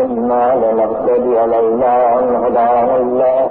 كنا لنهتدي لولا أن هدانا الله.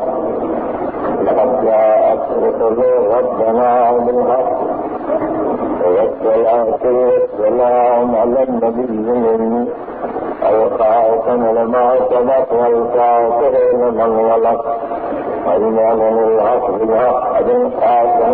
لقد جاءت رسل ربنا بالحق. والصلاة والسلام على النبي الأمي. الخاتم لما سبق والكافرين من ولق وإيمان الحق بالحق بالخاتم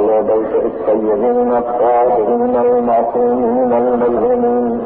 وآل بيت الطيبين الطاهرين المعصومين الملهمين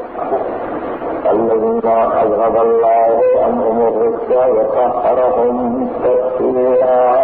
الذين أبغض الله عنهم الرزق وسخرهم تسخيرا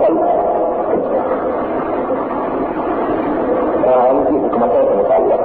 Thank you. کی حکمتوں سے متعلق،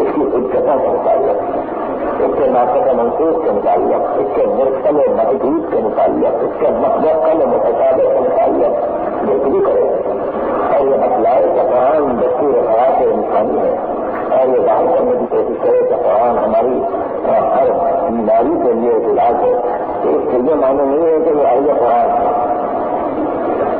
اس کی حجتوں سے متعلق، اس کے ناطق منصوص کے متعلق، اس کے مرسل و محدود کے متعلق، اس کے مقبل متقابل کے متعلق بہتری کرے۔ اور یہ مسئلہ کا قرآن دستور حیات انسانی ہے۔ اور یہ ظاہر کرنے کی کوشش کرے کہ قرآن ہماری ہر بیماری کے لیے ایک علاج ہے تو اس کے لیے معنی نہیں ہے کہ وہ اہل قرآن۔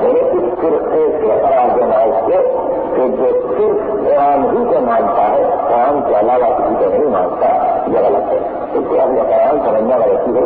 ہے اس فرقے سے قرار دینا اس سے کہ جو صرف قرآن ہی کو مانتا ہے، قرآن کے علاوہ کسی کو نہیں مانتا، یہ غلط ہے۔ اس کو اپنے قرآن سمجھنا غلطی ہے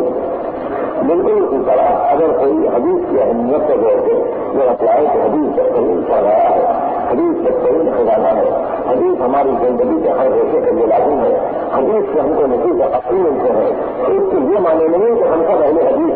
بالکل اسی طرح اگر کوئی حدیث کی اہمیت سے جوڑ کے یہ اپلائے کہ حدیث بہترین رہا ہے، حدیث بہترین خزانہ ہے، حدیث ہماری زندگی کے ہر روشے کے لیے لازم ہے، حدیث سے ہم کو نتیجہ کا اپنی ملتے ہیں اس کے یہ معنی نہیں کہ ہم سب اہل حدیث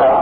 ہاں،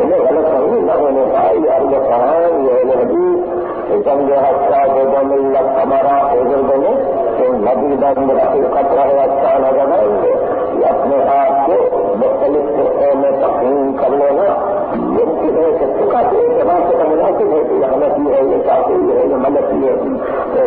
ہیں غلط نہیں نہ ہونے پائی اہل قرآن یہ اہل حدیث جنگ حصہ جو دم اللہ ہمارا اگر بنے تو ندی دن خطرہ ہے اچھا نہ بنائیں گے یہ اپنے آپ کو مختلف فرقوں میں تقسیم کر لینا ممکن ہے کہ چکا کے اعتبار سے مناسب ہے کہ یہ غلطی ہے، یہ کافی ہے، یہ ملتی ہے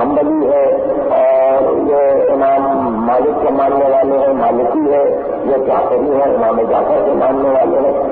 حمبلی ہے، اور یہ امام مالک کے ماننے والے ہیں، مالکی ہے۔ یہ جعفری ہے؟ امام جعفر کے ماننے والے ہیں۔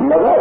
مگر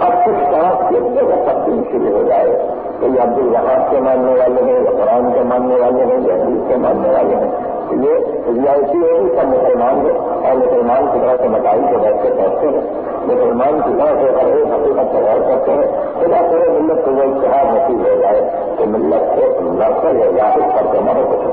اب کچھ طرح کے لیے تقسیم شروع ہو جائے۔ تو یہ عبد الوہاب کے ماننے والے ہیں، یا قرآن کے ماننے والے ہیں، یا حدیث کے ماننے والے ہیں۔ یہ رعایتی ہے سب مسلمان ہے اور مسلمان کی طرح سے مٹائی کے بیٹھ کے ہیں۔ مسلمان کی طرح سے ہر ایک حقیقت کا غور کرتے ہیں۔ خدا پورے ملت کو وہ اشتہار نصیب ہو جائے تو ملت کو لڑکر ہے یا اس پر کے مدد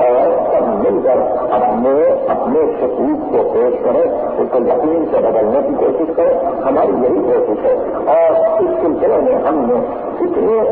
اور سب مل کر اپنے اپنے شکوک کو پیش کریں اس کو یقین سے بدلنے کی کوشش کریں ہماری یہی کوشش ہے۔ اور اس سلسلے میں ہم نے اتنے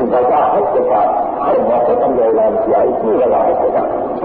وضاحت کے ساتھ، ہر موقع پر جو اعلان کیا، اتنی وضاحت کے ساتھ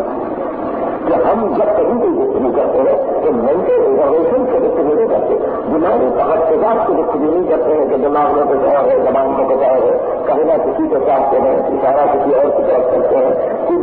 کہ ہم جب کہیں کوئی گفتگو کرتے ہیں تو مینٹل ریزرویشن سے گفتگو نہیں کرتے۔ دماغی تحفظات سے گفتگو نہیں کرتے ہیں کہ دماغ میں کچھ اور ہے، زبان میں کچھ اور ہے۔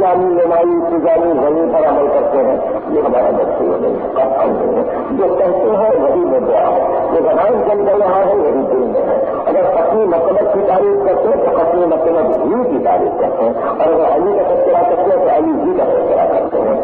ہیں لڑائی پوجانی زمین پر عمل کرتے ہیں۔ یہ ہمارا دستور نہیں ہے۔ جو کہتے ہیں، وہی مدعا ہے۔ جو زبان چل رہا ہے، وہی دل میں ہے۔ اگر اپنی مطلب کی تعریف کرتے ہیں، تو اپنی مطلب ہی کی تعریف کرتے ہیں۔ اور اگر علی کا تذکرہ کرتے ہیں، تو علی جی کا تذکرہ کرتے ہیں۔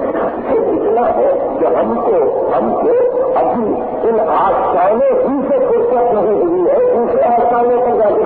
اتنا ہے کہ ہم کو ہم کو ابھی ان آسانوں ہی سے فرصت نہیں ہوئی ہے۔ دوسرے آسانوں پر جا چکا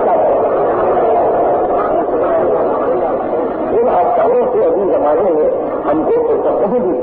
ہے سے ابھی زمانے میں ہم کو فرصت نہیں دی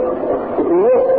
اس لیے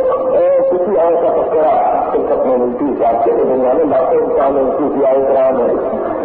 کسی اور کا تذکرہ فرصت میں ملتی ہے آپ کے دنیا میں باتیں انسان ان کی آئے کرام ہے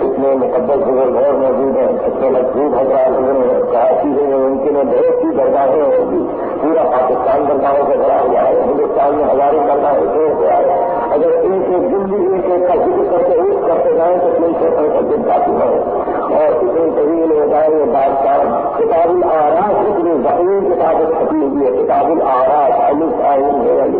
اس میں مقدس بزرگ اور موجود ہیں اس میں مضبوط حضرات ہیں کافی ہوئے ہیں، ان کے میں بہت سی درگاہیں ہوگی پورا پاکستان درگاہوں سے بھرا ہوا ہے، ہندوستان میں ہزاروں درگاہیں سے ہوا ہے۔ اگر ان سے دلی ان کے ذکر کرتے ہوئے کرتے جائیں تو تین سو پینسٹھ کافی ہے۔ اور اتنی طویل ہو جائے یہ بات کا کتاب الآراز اتنی ذہین کتاب چھپی ہوئی ہے کتاب الآراز الف آئین ہے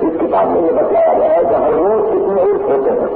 اس کتاب میں یہ بتایا گیا ہے کہ ہر روز کتنے عرف ہوتے ہیں۔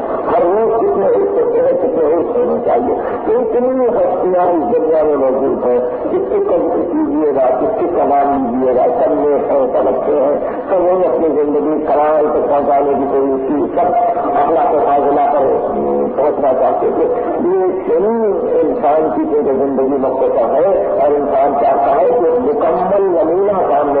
ہر روز کتنے عرف ہوتے ہیں، کتنے عرف ہونے چاہیے۔ تو اتنی ہستیاں اس دنیا میں موجود ہیں جس کے قدر کیجیے گا؟ جس کے کمان لیجیے گا؟ سب میں ہیں، سب اچھے ہیں۔ سب وہی اپنی زندگی کرائے تک پہنچانے کی کوئی سب اپنا کے فاضلہ پر پہنچنا چاہتے تھے یہ شریر انسان کی جو زندگی مختصر ہے اور انسان چاہتا ہے کہ مکمل نمونہ سامنے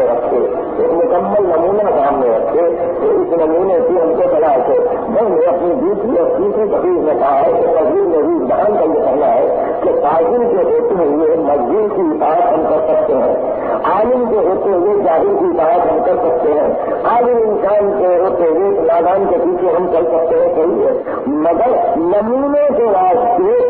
رکھے، ایک مکمل نمونہ سامنے رکھے، تو اس نمونے کی ہم کو بڑا ہے میں نے اپنی دوسری اور تیسری تقریب میں کہا ہے کہ تقریب میں بھی بیان کا یہ کہنا ہے کہ تعظیم کے ہوتے ہوئے مسجد کی اطاعت ہم کر سکتے ہیں۔ عالم کے ہوتے ہوئے جاہر کی بات ہم کر سکتے ہیں۔ عالم انسان کے ہوتے ہوئے نادان کے پیچھے ہم چل سکتے ہیں، صحیح ہے۔ مگر نمونے کے واسطے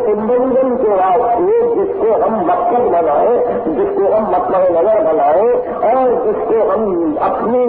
سمبندن کے واسطے جس کو ہم مقصد بنائے، جس کو ہم مطلب نظر بنائے، اور جس کو ہم اپنی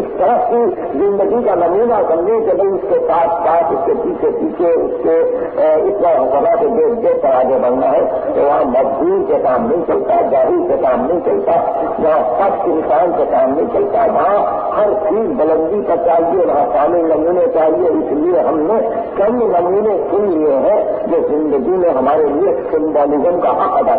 اس طرح کی زندگی کا نمونہ سمجھیں کہ بھائی اس کے ساتھ ساتھ، اس کے پیچھے پیچھے، اس کے اتنا سزا کے دیکھ دیکھ کر آگے بڑھنا ہے تو وہاں مزدور کے کام نہیں چلتا جاری کے کام نہیں چلتا جہاں سخت انسان سے کام نہیں چلتا، وہاں ہر چیز بلندی کا چاہیے، وہاں پانی نمونے چاہیے، اس لیے ہم نے کئی نمونے سن لیے ہیں جو زندگی میں ہمارے لیے سمبولزم کا حق ادا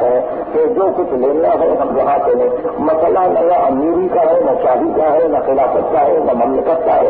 کریں کہ جو کچھ لینا ہے ہم وہاں سے لیں۔ مسئلہ نہ امیری کا ہے، نہ شادی کا ہے، نہ خلافت کا ہے، نہ مملکت کا ہے۔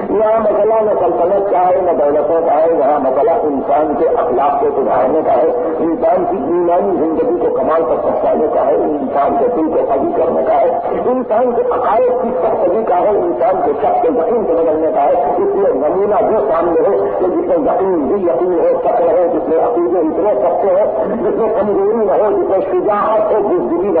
یہاں مسئلہ نہ سلطنت کا ہے، نہ دولتوں کا ہے، یہاں مسئلہ انسان کے اخلاق کو سدھارنے کا ہے۔ انسان کی ایمانی زندگی کو کمال پر پہنچانے کا ہے، انسان کے دل کو سبھی کرنے کا ہے۔ انسان کے عقائد کی سختی کا ہے، انسان کے شخص کے یقین سے بدلنے کا ہے۔ اس لیے نمونہ جو سامنے ہو کہ جس میں یقین بھی یقین ہو سکے ہو جس میں عقیدے اتنے سکتے ہو جس میں کمزوری نہ ہو، جس میں شجاعت ہو بزدلی نہ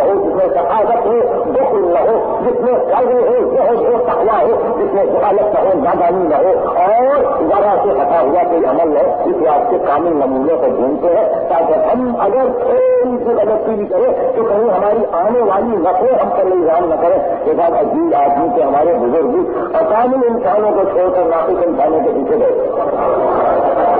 ہو، جس میں ثقافت ہو دخل نہ ہو، جس میں قرض ہو زہد ہو تقوا ہو، جس میں جہالت نہ ہو، نادانی نہ ہو، اور ذرا سے ہٹا ہوا کوئی عمل ہے اس بات کے کامل نمونے کو ڈھونڈتے ہیں، تاکہ ہم اگر تھوڑی سی غلطی بھی کریں، تو کہیں ہماری آنے والی نقلیں ہم پر الزام نہ کریں کہ بعد عجیب آدمی کے ہمارے بزرگ بھی اکامل انسانوں کو چھوڑ کر ناقص انسانوں کے پیچھے گئے۔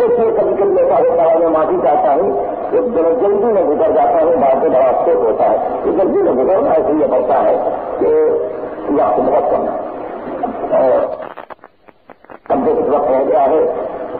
دیکھیے کبھی کبھی ایسا ہوتا ہے میں معافی چاہتا ہوں کہ جلدی میں گزر جاتا ہوں، بعد میں بڑا افسوس ہوتا ہے۔ کہ جلدی میں گزرنا ایسے یہ پڑتا ہے کہ آپ کو بہت کم ہے۔ اب جو وقت رہ گیا ہے،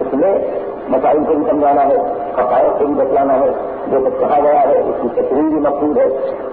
اس میں مسائل کو بھی سمجھانا ہے حقائق کو بھی بچانا ہے۔ جو کچھ کہا گیا ہے، اس کی تقریر بھی مقصود ہے۔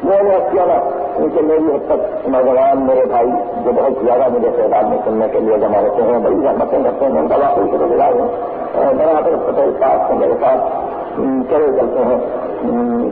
میں نے کیا نا، ان کے میری حد تک نوجوان میرے بھائی، جو بہت زیادہ مجھے تعداد میں سننے کے لیے جمع رہتے ہیں، بڑی رحمتیں کرتے ہیں دوا کوئی شروع گزار ہوں۔ برابر پٹیل صاحب سے میرے ساتھ چلے چلتے ہیں۔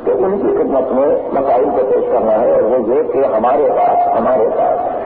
تو ان کی خدمت میں مسائل کو پیش کرنا ہے اور وہ یہ کہ ہمارے پاس ہمارے پاس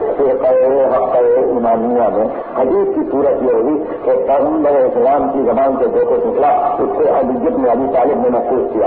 حق ایمانیہ میں حدیث کی صورت یہ ہوگی کہ پیغمبر اسلام کی زبان سے جو کچھ نکلا، اس سے علیجت میں علی طالب نے محسوس کیا۔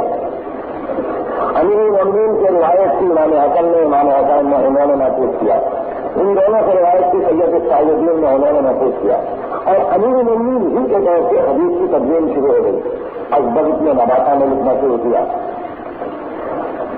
امیر امین کے روایت کی امام حسن نے، امام حسن نے انہوں نے محسوس کیا۔ ان دونوں سے روایت کی سید صاحبین میں انہوں نے محسوس کیا۔ اور امیر امین ہی کے طور سے حدیث کی تبدیل شروع ہو گئی۔ اکبر اتنے نباتا نے لکھنا شروع کیا۔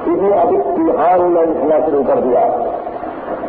ابن ابھی تیوہار نے لکھنا شروع کر دیا۔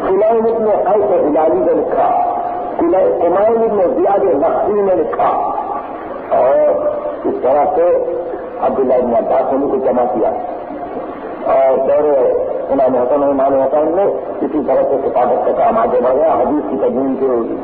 فلائن اتنے ایسے ہلالی نے لکھا۔ کمائن ابن زیاد نقصی نے لکھا۔ اور اس طرح سے عبداللہ ابن عباس نے کو جمع کیا۔ اور دور امام حسن امام حسن نے کسی طرح سے کتابت کا کام آگے بڑھ گیا حدیث کی تجویز شروع ہوگی۔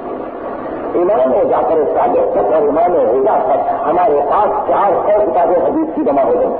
امام جا کر تک اور امام رضا تک ہمارے پاس چار سو کتابیں حدیث کی جمع ہو گئی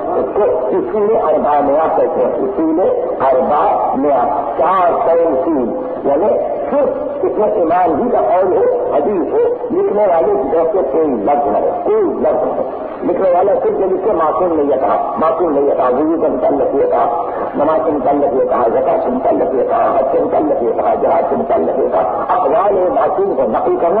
اس کو اسی میں اربا نیا کہتے ہیں۔ اسی میں اربا نیا چار سو اصول یعنی صرف اس میں ایمان ہی کا قول ہو حدیث ہو، لکھنے والے کی طرف سے کوئی لفظ نہ ہو، کوئی لفظ نہ ہو۔ لکھنے والے صرف جو لکھے معصوم نہیں کہا، معصوم نہیں کہا وزو کا متعلق یہ کہا، نماز کے متعلق یہ کہا زکا سے متعلق یہ کہا، حج سے متعلق یہ کہا جہاز سے متعلق یہ کہا۔ اخبار معصوم کو نقل کرنا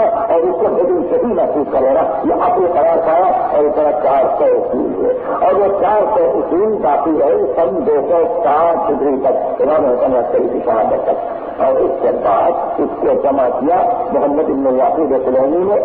اور اس کو بدل صحیح محسوس کر لینا یہ اپنے قرار پایا اور اس طرح چار سو اصول ہے اور وہ چار سو اصول باقی رہے، سن دو سو سات ڈگری تک انہوں نے کی شہادت تک۔ اور اس کے بعد اس کو جمع کیا، محمد ابن واحد یاقوب سلونی نے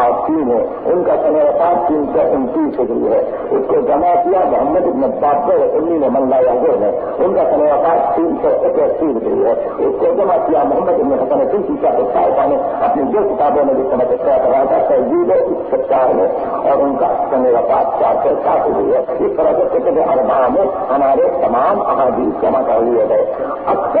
تین ہے، ان کا سمے وفات تین سو انتیس ڈگری ہے۔ اس کو جمع کیا، محمد ابن بابر انی نے من لایا ہے۔ ان کا سمے وفات تین سو اکیسی ڈگری ہے۔ اس کو جمع کیا، محمد ابن حسن تیسی کا صاحبہ نے اپنی جو کتابوں میں جو سمجھ کیا۔ کرا تھا تہذیب اس سچار میں اور ان کا سمے وفات چار سو سات ڈگری ہے۔ اس طرح سے اربا میں ہمارے تمام احادیث جمع کر لیے گئے۔ اکثر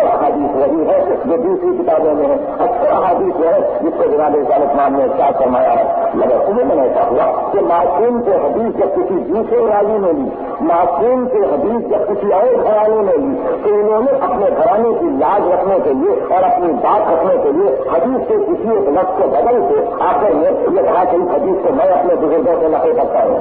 احادیث وہی ہے جو دوسری کتابوں میں ہے اکثر احادیث وہ ہے جس کو جناب ضالت نام نے کیا فرمایا مگر انہوں نے ایسا ہوا کہ معصوم سے حدیث جب کسی دوسرے راجی نے لی، معصوم سے حدیث جب کسی اور گھرانے نے لی، تو انہوں نے اپنے گھرانے کی لاج رکھنے کے لیے اور اپنی بات رکھنے کے لیے حدیث کے کسی ایک لفظ کو بدل کے آخر میں یہ کہا کہ اس حدیث کو میں اپنے بزرگوں سے نقل کرتا ہوں۔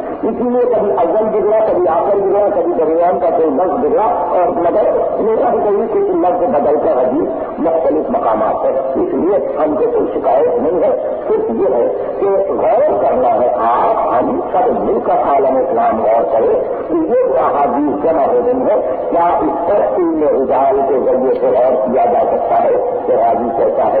اسی لیے کبھی اول بگڑا کبھی آخر بگڑا کبھی درمیان کا کوئی لفظ بگڑا اور مگر میرا بھی کبھی لفظ بدل کر حدیث جی، مختلف مقامات ہے اس لیے ہم کو کوئی شکایت نہیں ہے۔ صرف یہ ہے کہ غور کرنا ہے، آپ، ہم سب مل کر عالم اسلام غور کرے کہ یہ احادیث جمع ہو گئی ہے کیا اس پر علم اجال کے ذریعے سے غور کیا جا سکتا ہے؟ کہ راضی کیسا ہے؟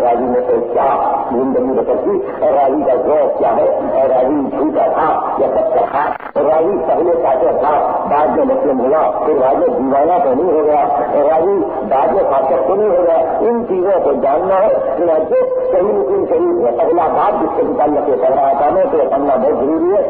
راضی نے تو کیا زندگی بسر اور راضی کا ذوق کیا ہے؟ اور راضی جھوٹا تھا یا سچا تھا؟ راضی پہلے کافر تھا، بعد میں مسلم ہوا، پھر راجے دیوانہ تو نہیں ہو گیا۔ اور راضی بعد میں خاصر تو نہیں ہو گیا۔ ان چیزوں کو جاننا ہے۔ کہ صحیح مسلم شریف میں اگلا بات جس کے متعلق یہ پڑھ رہا تھا میں تو پڑھنا بہت ضروری ہے۔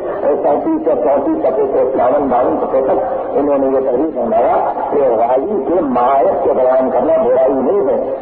سینتیس یا چونتیس سفے سے اکیاون باون سفے تک انہوں نے یہ تحریر سمجھایا کہ راجی کے مایت کے بیان کرنا برائی نہیں ہے۔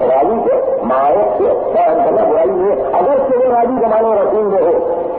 راجی کے مایت کے بیان کرنا برائی نہیں ہے۔ اگر سے وہ راجی زمانے رسول میں ہو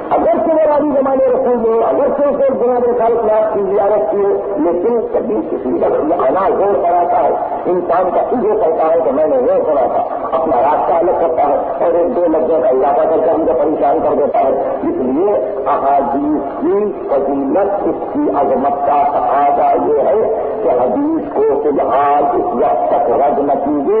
اگر سے وہ زمانے رسول میں ہو، اگر سے اسے جناب خالص لاکھ کی، زیارت کی، لیکن کبھی کسی کا آنا زور کراتا ہے، انسان کا یہ کہتا ہے کہ میں نے وہ سنا تھا، اپنا راستہ الگ کرتا ہے اور ایک دو لفظوں کا علاقہ کر کے ہم کو پریشان کر دیتا ہے۔ اس لیے احادیث کی فضیلت، اس کی عظمت کا تقاضا یہ ہے کہ حدیث کو فی الحال اس وقت تک رد نہ کیجیے،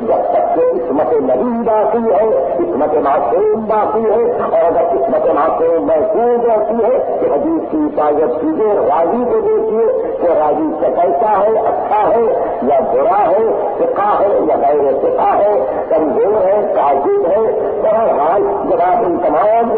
جب تک کہ قسمت نبی باقی ہے قسمت معصوم باقی ہے اور اگر قسمت معصوم محفوظ ہوتی ہے کہ حدیث کی حفاظت کیجیے راضی کو دیکھیے کہ راضی کا کیسا ہے اچھا ہے یا برا ہے سکھا ہے یا غیر سکھا ہے، کمزور ہے تعزیب ہے، بہرحال جب آپ ان تمام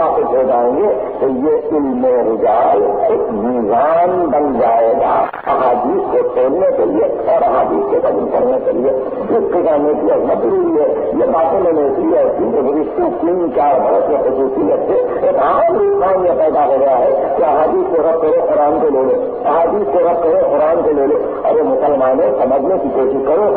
علم ہو جائیں گے تو یہ علم رجال ایک نظام بن جائے گا احادیث کو چھوڑنے کے لیے اور احادیث کے قدم کرنے کے لیے۔ اس کے کی عظمت ضروری ہے، یہ باتیں میں نے اس لیے ایسی کہ میری تین چار برس میں خصوصیت سے ایک عام انسان یہ پیدا ہو گیا ہے کہ احادیث کو رب کرو، قرآن کو لے لو احادیث کو رب کرو، قرآن کو لے لو ارے مسلمانوں، سمجھنے کی کوشش کرو،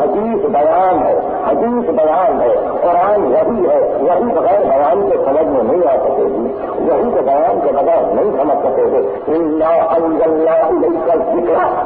حدیث بیان ہے، حدیث بیان ہے۔ قرآن وہی ہے، وہی بغیر بیان کے سمجھ میں نہیں آ سکے۔ گی وہی کے کے بغیر نہیں سمجھ سکے گے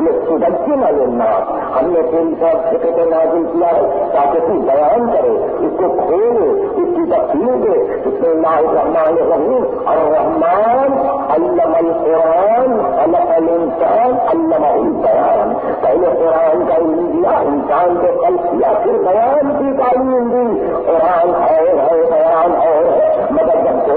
یہ سدجی نہ لینا ہم نے تین سو فکر کو نازل کیا ہے تاکہ تو بیان کرے، اس کو کھولے، اس کی تفصیل دے۔ اس میں اللہ الرحمان الرحیم۔ اور رحمان علم القرآن اللہ الانسان، علمہ البیان۔ پہلے قرآن کا علم دیا، انسان کو کل کیا پھر بیان کی تعلیم دی۔ قرآن ہے ہے بیان ہے۔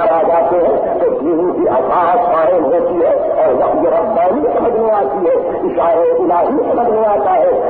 ایک آ جاتے ہیں تو دینی کی آساس قائم ہوتی ہے اور وقت ربانی سمجھ میں آتی ہے، اشارے الہی سمجھ میں آتا ہے۔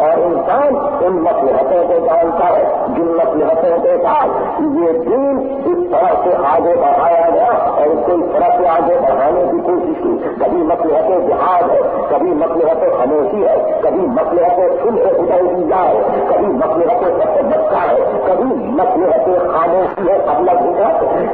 اور انسان ان مسلحتوں کو جانتا ہے، جن مسلحتوں کے ساتھ یہ دین اس طرح سے آگے بڑھایا گیا اور اس کو اس طرح سے آگے بڑھانے کی کوشش کی۔ کبھی مسلحت جہاد ہے، کبھی مسلحت خاموشی ہے، کبھی مسلحت سلح اٹھائی دی جائے کبھی مسلحت سب بچہ ہے، کبھی مسلحت خاموشی ہے ابلگ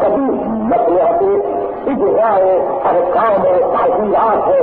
کبھی مسلحت اجرائے ارکام ہے تعزیرات ہے۔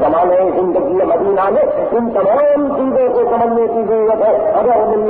زمانے زندگی مدینہ میں ان تمام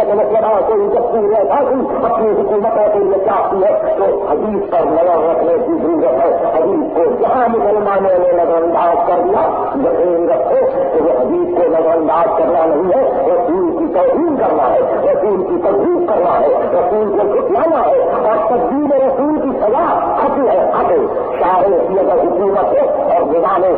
اگر ملت مسئلہ کوئی دستور ہے ہاں، تاکہ اپنی حکومتوں کے لیے چاہتی ہے تو حدیث پر نظر رکھنے کی ضرورت ہے۔ حدیث کو جہاں مسلمانوں نے نظر انداز کر دیا یقین رکھو تو وہ حدیث کو نظر انداز کرنا نہیں ہے، رسول کی توہین کرنا ہے، رسول کی تصدیق کرنا ہے، رسول کو جھٹلانا ہے۔ اور تصدیق رسول کی سزا حق ہے حق شاہ کی اگر حکومت ہے اور گزارے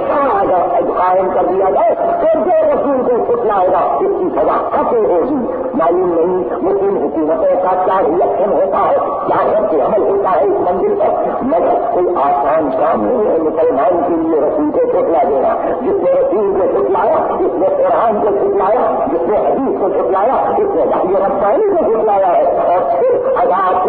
شاہ اگر قائم کر دیا جائے، تو جو رسول کو چھٹلائے گا، اس سزا ہوگی معلوم نہیں مسلم حکومتوں کا کیا ریئیکشن ہوتا ہے، کیا رد عمل ہوتا ہے اس منزل پر؟ مگر کوئی آسان کام نہیں ہے مسلمان کے لیے رسول کو چھٹلا دینا۔ جس نے رسول کو چھٹلایا جس نے قرآن کو چھٹلایا جس نے حدیث کو چھٹلایا جس نے بھائی رفتاری کو چھٹلایا ہے۔ اور پھر اگر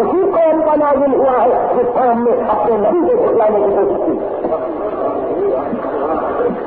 اسی قوم کا نازل ہوا ہے، جس قوم نے اپنے نبی کو چھٹلانے کی کوشش کی۔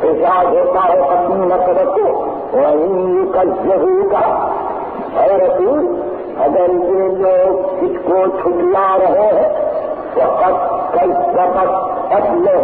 احساس ہوتا ہے، اپنی نقد کو وہیں کل ضرور کا ہے رسول، اگر یہ لوگ کس کو چھٹلا رہے ہیں تو اب کل سبق اپنے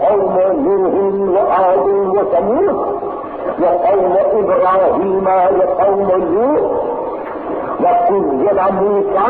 قوم نوح و آد و سمود یا قوم ابراہیم یا قوم لوط یا کچھ موسا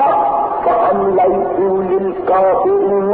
فأمليت للكافرين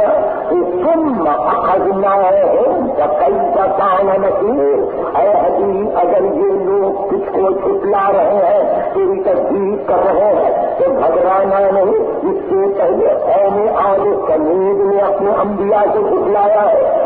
ثم أخذناهم فكيف كان نكير اے حدیث اگر یہ لوگ کچھ کو چھپلا رہے ہیں، تیری تصدیق کر رہے ہیں، تو گھبرانا نہیں۔ اس سے پہلے قوم آج سمید نے اپنے انبیاء کو چھپلایا ہے۔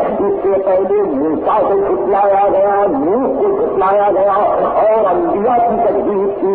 سے پہلے موسا کو چھٹلایا گیا، نوح کو چھٹلایا گیا اور انبیاء کی تصدیق کی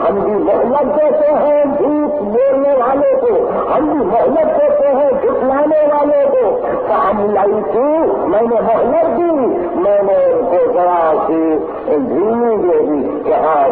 ہم بھی محلت دیتے ہیں جھوٹ بولنے والے کو، ہم بھی محنت دیتے ہیں جھٹلانے والے کو۔ تو ہم لائی تھی میں نے محنت دی، میں نے ان کو ذرا سی دھیمی دے دی کہ ہاں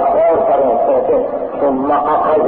کریں کہتے تو محاذ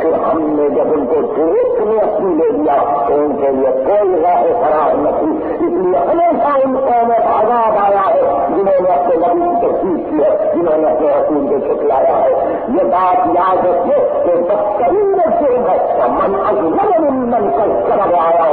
پھر ہم نے جب ان کو ڈریک میں اپنی لے لیا تو ان کے لیے کوئی راہ فراہم نہ تھی۔ اس لیے ہمیشہ ان کو میں آزاد آیا ہے، جنہوں نے اپنے نبی کی تصدیق کی ہے، جنہوں نے اپنے حکومت کو چھپلایا ہے۔ یہ بات یاد رکھے کہ بدترین سے ہے من اجمل من کر کر آیا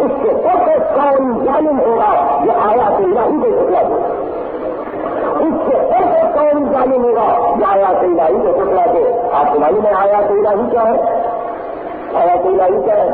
اس سے سب کون ظالم ہوگا یہ آیا تو اللہ کو چھپلا دے۔ اس سے سب کون ظالم ہوگا؟ یہ آیا تو اللہ کو چھپلا دے آپ معلوم ہے آیا تو اللہ کیا ہے؟ آیا تو اللہ کیا ہے؟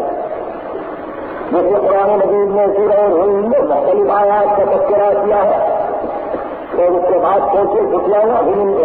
جیسے قرآن مجید میں سورہ ہند مختلف آیات کا تذکرہ کیا ہے۔ اور اس کے بعد سوچے جھٹلانا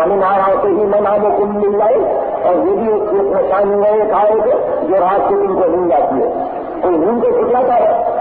زمین آیا سے ہی میں نام کم مل جائے۔ اور یہ بھی اس کی پریشانی میں ایک آئے تھے جو رات سے دن کو نیند آتی ہے کوئی نیند کو جھٹلاتا ہے؟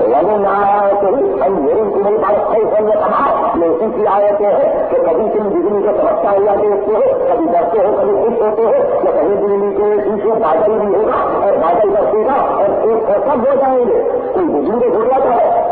یعنی نہ آیا تو ہم میری تمہیں بات صحیح سمجھ کہا میں اسی کی آیتیں ہیں کہ کبھی تم بجلی کو سمجھتا ہوا دیکھتے ہو، کبھی ڈرتے ہو، کبھی خوش ہوتے ہو کہ کہیں بجلی کے پیچھے بادل بھی ہوگا اور بادل برسے گا اور ایک سب ہو جائیں گے۔ کوئی بجلی کو جھٹلاتا ہے،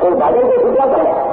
کوئی بادل کو جھٹلاتا ہے۔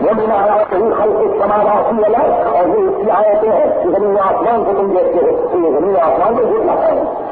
وہ بھی نہ آیا کہیں خل کے سماجی الگ اور یہ اس کی آیتیں ہیں زمین آسمان کو تم دیکھتے ہو، تو یہ زمین آسمان کو جھٹلاتا ہے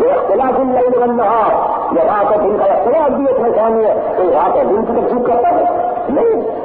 یہ اختلاف نہیں بن رہا یہ رات اور دن کا اختلاف بھی ایک نشانی ہے تو رات اور دن کی تصدیق کرتا ہے؟ نہیں۔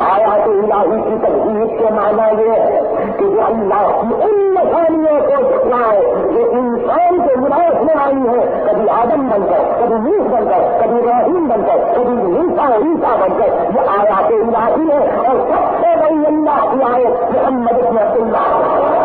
آیا تو الہی کی تصدیق کے معنی یہ ہے کہ جو اللہ کی ان نشانیوں کو جھٹلائے، جو انسان کے وداس میں آئی ہے کبھی آدم بن کر، کبھی نیس بن کر، کبھی رحیم بن کر، کبھی نیسا عیسا بن کر، یہ آیا تو الہی ہے اور سب سے بڑی اللہ کی آئے محمد اللہ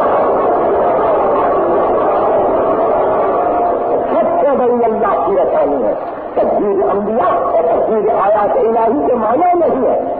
بڑی اللہ کی رسانی ہے تجدید انبیاء اور تجدید آیات الہی کے معنی نہیں ہے۔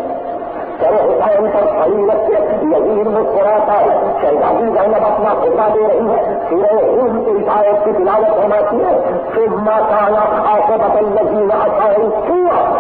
کرو حسین پر کھڑی رکھے یزید مسکراتا ہے۔ شہزادی زینب اپنا خطا دے رہی ہے۔ سورہ روم کی ہدایت کی تلاوت ہونا چاہیے۔ پھر ماں کانا آسے بدل لگی آتا ہے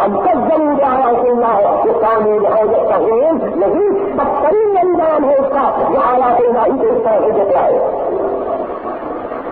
ہم سب ضرور آیا سننا ہے۔ کہ تعمیر ہے جو تحریر نہیں بدترین انجام ہے اس کا۔ جو آیات الہی کے اس طرح سے جتنا ہے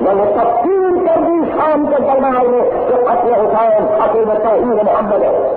میں نے تفصیل کر دی شام کے دربار میں کہ اپنے حسین اصل میں توحید محمد ہے۔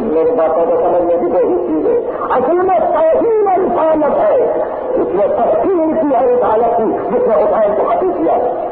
میری باتوں کو سمجھنے کی کوشش کی ہے اصل میں توحید انسانت ہے۔ اس میں تفصیل کی ہے عدالت کی، جس نے حسین کو حاصل کیا۔ ہے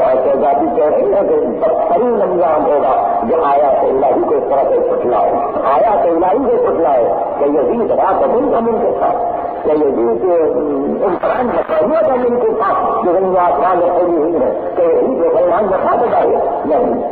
اور شہزادی کہہ رہی ہے کہ بدترین انجام ہوگا۔ جو آیا تو اللہ کو اس طرح سے چھٹلائے آیا تو اللہ کو چھٹلائے کہ یہ بھی رات دن زمین کے ساتھ۔ یعنی کہ یہ دن کے امتحان بتائیے کا دن کے ساتھ جو زمین آسمان میں کھڑی ہوئی ہے، کہ یہ جو بلوان بتا بتائیے نہیں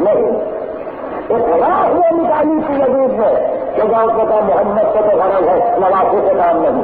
نہیں۔ ایک راہ یہ نکالی تھی یزید میں کہ گاؤں کو محمد سے تو غرض ہے نوازوں کے نام نہیں۔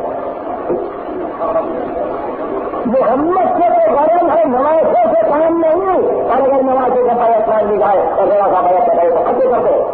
محمد سے تو غرض ہے نوازوں سے کام نہیں۔ اور اگر نوازوں کا پایا کام نکالے اور ذرا سا پایا پڑے تو کھٹے کر دو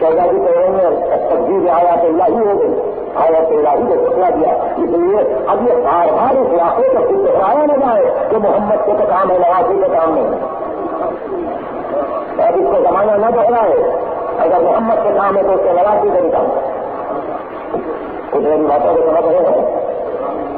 شہزادی کہیں گے تبدیل آیا تو اللہ ہی ہو گئی۔ آیا تو اللہ ہی کو پکڑا دیا۔ اس لیے اب یہ بار بار اس علاقے کا کچھ دہرایا نہ جائے کہ محمد کو تو کام ہے، نوازی کا کام نہیں۔ اب اس کو زمانہ نہ دوہرا ہے اگر محمد کے کام ہے تو اس کے نوازی کا بھی کام ہے۔ کچھ میری باتوں کو سمجھ رہے ہیں؟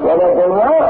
یعنی دنیا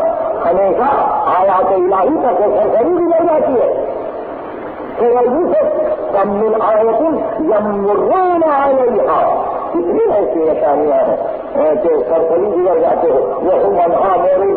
ہمیشہ آیا تو الہی تک سرسری بھی بڑھ جاتی ہے۔ کم آئے تم یمرون علیہا۔ کتنی ایسی نشانیاں ہیں۔ کہ سرسری گزر جاتے ہو۔ وہ منہا میرے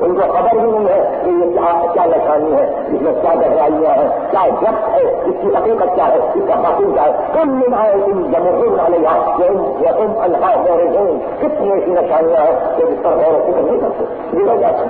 ان کو خبر بھی نہیں ہے کہ یہ کیا کیا نشانی ہے، اس میں کیا گہرائیاں ہیں، کیا جب ہے، اس کی حقیقت کیا ہے، اس کا حاصل کیا ہے۔ کم من آئے تم یمرون علیہا یقین انہا میرے کتنی ایسی نشانیاں ہیں کہ جس پر غور و فکر نہیں کرتے۔ گزر جاتے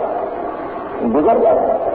گزر جاتے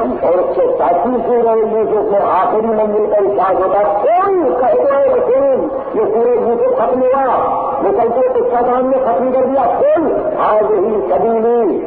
اور اس کے ساتھی سے رہے گی کہ اس میں آخری منزل کا احساس ہوتا ہے۔ کوئی کہتے ہیں رسول یہ پورے جیسے ختم ہوا۔ نکلتے اس کا کام نے ختم کر دیا۔ کوئی آج ہی کبھی نہیں۔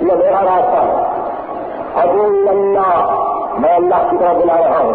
یہ میرا راستہ ہے۔ ابو اللہ، میں اللہ کی طرح بلا رہا ہوں۔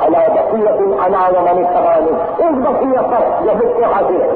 اللہ بقیت انا و من سوال اس بقیت پر یہ مجھ کو حاضر ہے۔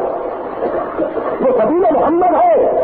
یہ کبھی محمد ہے۔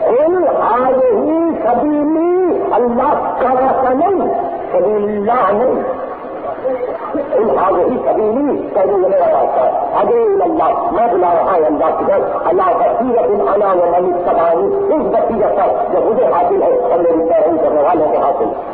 ان آج الله كرسني سبيل الله منه إن هذه سبيلي سبيل الله أدعو إلى الله ما بلا رعايا الله. كبر على بصيرة أنا ومن اتبعني. اس بصيرة جو مجھے حاصل ہے اور میری پیروی کرنے والوں کو حاصل ہے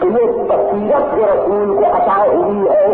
تو یہ بصیرت جو رسول کو عطا ہوئی ہے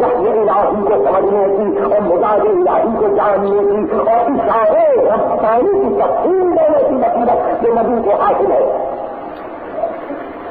وحی الہی کو سمجھنے کی اور مزاج الہی کو جاننے کی اور اشارے رفتانی کی تفصیل دینے کی بصیرت جو نبی کو حاصل ہے۔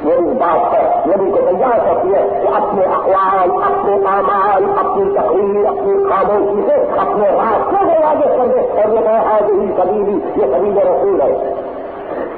میری بات پر نبی کو تیار کرتی ہے کہ اپنے اخبار اپنے اعمال، اپنی تقریر، اپنی خاموشی سے اپنے راستوں کو واضح کر دے اور یہ کہا ہے یہ سبھی یہ سبھی رسول ہے۔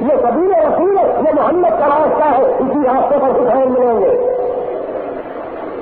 یہ سبھی رسول ہے، یہ محمد کا راستہ ہے، اسی راستے پر سدھار ملیں گے۔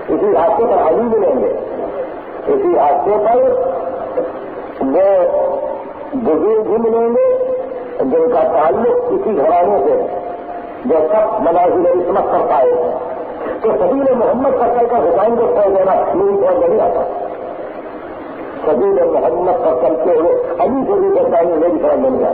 اسی راستے پر علی ملیں گے۔ اسی راستے پر وہ بزرگ بھی ملیں گے جن کا تعلق اسی گھرانے سے جو سب مناظر عصمت کر پائے ہیں۔ تو سبیل محمد کا کا حسین کو چھوڑ دینا میری بہت بڑی آتا سبیل محمد کا چلتے ہوئے ابھی سے بھی کرتا میری طرح مل جائے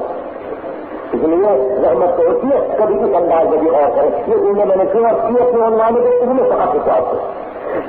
اس لیے رحمت تو ہوتی ہے، کبھی کس انداز میں بھی اور کرے یہ دنیا میں نے کیوں کی اپنے عنوان کے تم نے سکا کے ساتھ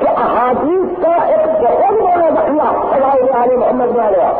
کہ احادیث کا ایک بہت بڑا رکھنا سوائے عالم محمد میں آ گیا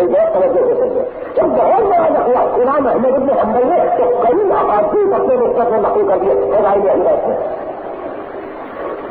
يتوقف الجزء انت هم نحن امام احمد بن حنبل يكتب قليل احاديث اثنين الفترة المحقوقه دي هنا هي هنا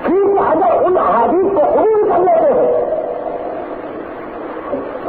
في حاجة ان احاديث تخرج الله تهدى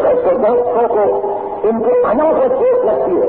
بس ده فوقه انت أنا خدت نفسيه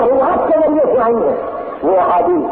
هو أصلا ليش عنده وحديث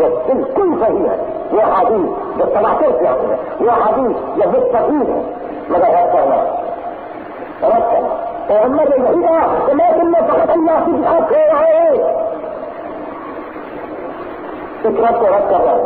بس الكل فيها وحديث بس 17 فيها وحديث يا بس فيها ما ده هتطلع تركب فهم الذين سمعت الله فقط الله في الحق. إيه تتركب تركب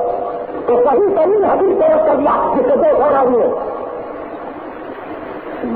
الصحيح تمين حديث تركب لحظة كده وراء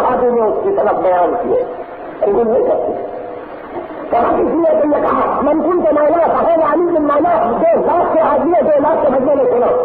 أحد يطلب بيان فيه. يقول لك طبعا الدنيا يقول لك من كنت مولاه فهو علي من مولاه بالدين لا أخي عدلية زي لا أخي مجنون الخلاف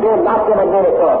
دين لا أخي مجنون الخلاف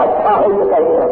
الصاحب كذا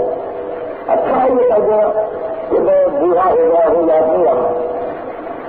الصاحب كذا إذا بها إذا هي بها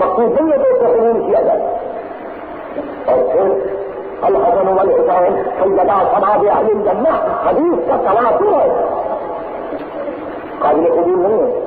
اگر کو قبول کیا جائے۔ اور پھر الحسن والحسین سیدہ سماج اہل الجنہ حدیث کا تواتر ہے۔ قابل قبول نہیں ہے۔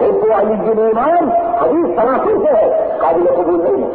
اردو علی جن ایمان حدیث تناسر سے ہے۔ قابل قبول نہیں ہے۔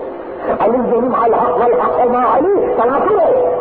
علی جن الحق والحق ما علی تناسر ہے۔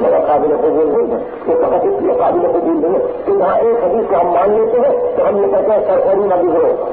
میرا قابل قبول نہیں ہے۔ یہ فقط اس لیے قابل قبول نہیں ہے کہ جہاں ایک حدیث کو ہم مان لیتے ہیں تو ہم یہ کہتے ہیں سرسری نبی ہو۔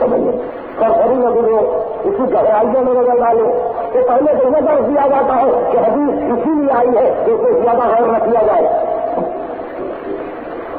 سمجھے۔ سرسری نبی ہو اسی گہرائیوں میں نظر ڈالے تو پہلے تو یہ درج دیا جاتا ہے کہ حدیث اسی لیے آئی ہے کہ اسے زیادہ غور نہ کیا جائے۔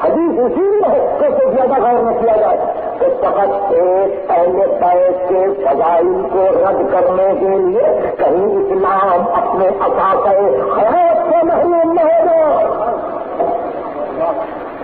حدیث اسی لیے ہے کہ اسے زیادہ غور نہ کیا جائے۔ تو فقط ایک پہلے پیس کے فضائل کو رد کرنے کے لیے کہیں اسلام اپنے اثاثے حیات سے محروم نہ ہوگا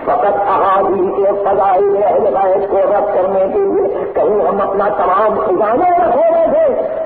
فقط احادی کے فضائل اہل بیت کو رد کرنے کے لیے کہیں ہم اپنا تمام خزانہ رکھے ہوئے تھے۔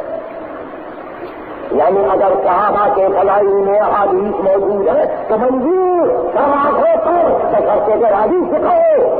یعنی اگر صحابہ کے فلائی میں حادیث موجود ہے تو منظور سب آنکھوں پر سرسے کے حادیث سکھاؤ۔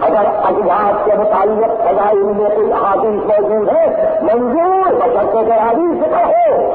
اگر اجلاس کے متعلق فضائی میں کوئی حادیث موجود ہے منظور بشرطے کے حادیث سکھاؤ۔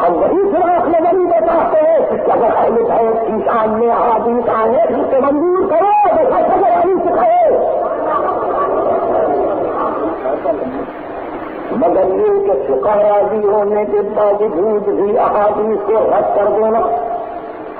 ہم وہی سراخ نظری میں چاہتے ہیں کہ اگر اہل بیت کی شان میں حادیث آئے تو منظور کرو بشرطے کے حادیث مگر یہ کہ فقہ راضی ہونے کے باوجود بھی احادیث کو رد کر دینا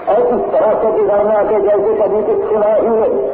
اور اس طرح سے گزرنا کہ جیسے کبھی کچھ سنا ہی نہیں،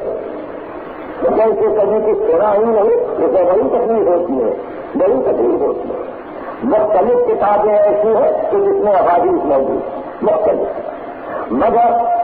جیسے کبھی کچھ سنا ہی نہیں، اسے بڑی تکلیف ہوتی ہے بڑی تکلیف ہوتی ہے۔ مختلف کتابیں ایسی ہیں کہ جس میں احادیث موجود مختلف مگر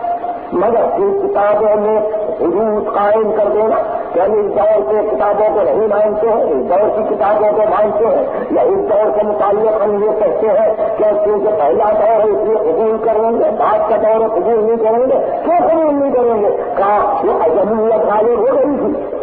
مگر ان کتابوں میں حدود قائم کر دینا کہ ہم اس دور کے کتابوں کو نہیں مانتے ہیں، اس دور کی کتابوں کو مانتے ہیں، یا اس دور کے متعلق ہم یہ کہتے ہیں کہ کیونکہ پہلا دور ہے، اس لیے قبول کریں گے، بعد کا دور ہے، قبول نہیں کریں گے، کیوں قبول نہیں کریں گے؟ کہا وہ اجمیت غالب ہو گئی تھی۔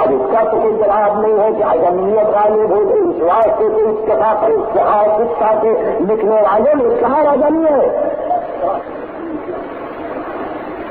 اب اس کا تو کوئی جواب نہیں ہے کہ اجمیت غالب ہو گئی اس واسطے کو اس کے ساتھ اشتہار کے لکھنے والے نے کہا اجمی ہے؟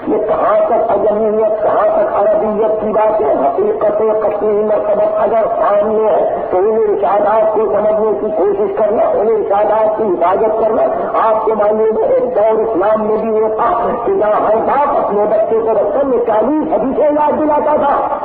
یہ کہاں تک اجمیت، کہاں تک عربیت کی بات ہے؟ حقیقت کشمیر میں سبق اگر سامنے ہے تو انہیں ارشادات کو سمجھنے کی کوشش کرنا، انہیں ارشادات کی حفاظت کرنا۔ آپ کو معلوم ہے ایک دور اسلام میں بھی یہ تھا کہ جہاں ہر باپ اپنے بچے کو رکھنے میں چالیس حدیثیں یاد دلاتا تھا۔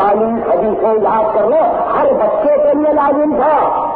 چالیس حدیثیں یاد کرنا ہر بچے کے لیے لازم تھا۔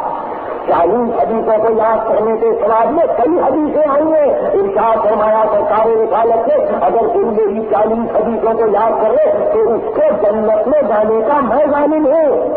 چالیس حدیثوں کو یاد کرنے کے سوال میں کئی حدیثیں آئی ہیں ارشاد فرمایا سرکار رسالت سے اگر تم میری چالیس حدیثوں کو یاد کرے تو اس کو جنت میں جانے کا میں ظالم ہوں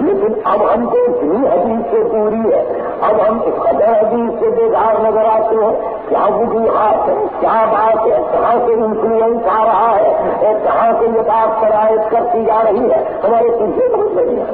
لیکن اب ہم کو اتنی حدیث سے دوری ہے۔ اب ہم اس قدر حدیث سے بیدار نظر آتے ہیں۔ کیا وجوہات ہے کیا بات ہے؟ کہاں سے انفلوئنس آ رہا ہے؟ اور کہاں سے یہ بات شرائط کرتی جا رہی ہے؟ ہمارے پیچھے بہت بڑی ہے۔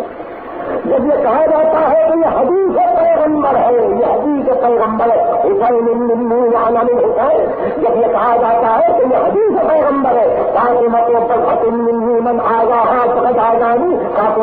جب یہ کہا جاتا ہے کہ یہ حدیث پیغمبر ہے۔ یہ حدیث پیغمبر ہے۔ حسین یعنی حسین۔ جب یہ کہا جاتا ہے کہ یہ حدیث پیغمبر ہے۔ کافی متوں پر من آگا ہاتھ پکڑ آ جانی کافی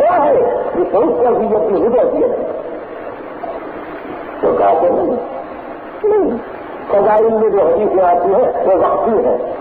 کیا ہے۔ یہ سوچ کر بھی اپنی ہدایت ہے۔ تو کہتے نہیں۔ نہیں سزائی میں جو حدیثیں آتی ہے، وہ وقتی ہے۔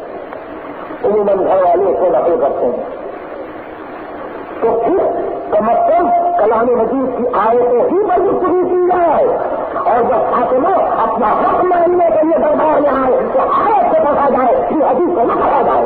عموماً گھر والے اس کو نقل کرتے ہیں۔ تو پھر کم از کم کلام مجید کی آیتیں ہی پر گفتگو کی جائے۔ اور جب فاطمہ اپنا حق ماننے کے لیے دربار میں آئے، تو آیت سے پڑھا جائے کہ ابھی کو نہ پڑھا جائے۔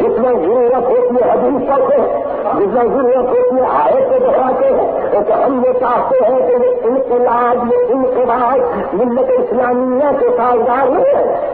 جتنا ضرورت ہوتی ہے حدیث کرتے جتنا ضرورت ہوتی ہے آئے کو دکھاتے ہیں تو ہم یہ چاہتے ہیں کہ یہ انقلاب یہ انقلاب ملت اسلامیہ کے سازگار نہیں ہے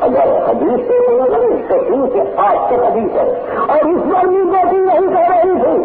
اگر حدیث سے تو ٹھیک آج تک حدیث ہے اور اس بار بھی بیٹی نہیں کہہ رہی تھی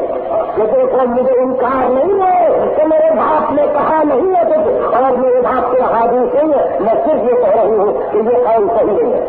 کہ دیکھو مجھے انکار نہیں ہے کہ میرے باپ نے کہا نہیں ہے تو اور میرے باپ کے حادث نہیں ہے میں صرف یہ کہہ رہی ہوں کہ یہ قائم صحیح نہیں ہے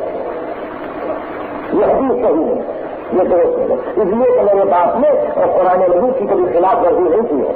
یہ حدیث صحیح ہے۔ یہ درست ہے اس لیے کہ میرے باپ نے قرآن نبی کی کبھی خلاف ورزی نہیں کی ہے۔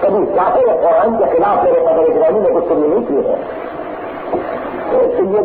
کبھی چاہے قرآن کے خلاف میرے قدر اکرانی نے کچھ نہیں کی ہے۔ یہ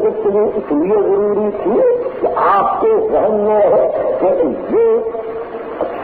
اس لیے ضروری تھی کہ آپ کے ذہن میں ہے کہ یہ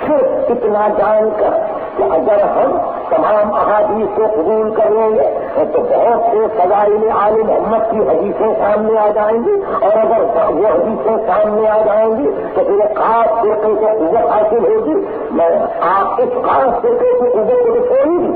صرف اتنا جان کر کہ اگر ہم تمام احادیث کو قبول کر لیں گے تو بہت سے فضائل عالم محمد کی حدیثیں سامنے آ جائیں گی، اور اگر وہ حدیثیں سامنے آ جائیں گی، تو پھر خاص فرقے کو قوت حاصل ہوگی۔ میں آپ اس خاص فرقے کی قوت کو چھوڑی دی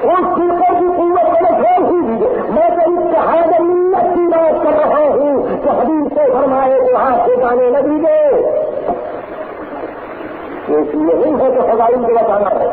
اس فرقے کی قوت کو چھوڑ ہی دیجیے میں تو اتحاد ملت کی بات کر رہا ہوں کہ حدیث سے فرمائے کو ہاتھ سے جانے لگی گے اس لیے نہیں ہے کہ فضائی کو بتانا ہے۔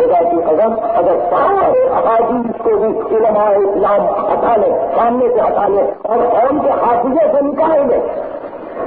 خدا کی قدم اگر سارے احادیث کو بھی علماء اسلام ہٹا لیں سامنے سے ہٹا لیں اور قوم کے حافظے سے نکالیں گے۔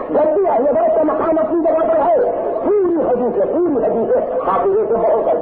جب بھی یہ بات کا مقام اپنی جگہ پر ہے۔ پوری حدیث ہے، پوری حدیث ہے۔ حافظے سے بہت ہے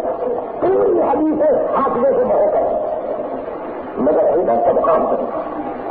پوری حدیث ہے حافظے سے بہت ہے مگر ایسا سب کام کریں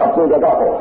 اپنی جگہ ہے،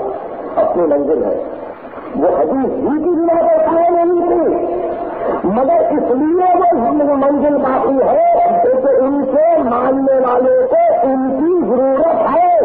اپنی منزل ہے۔ وہ حدیث ہی کی بنا پر قائم نہیں تھی۔ مگر اس لیے وہ منزل باقی ہے کہ ان سے ماننے والے کو ان کی ضرورت ہے۔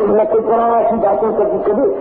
میں کچھ بڑا ایسی باتوں کو کبھی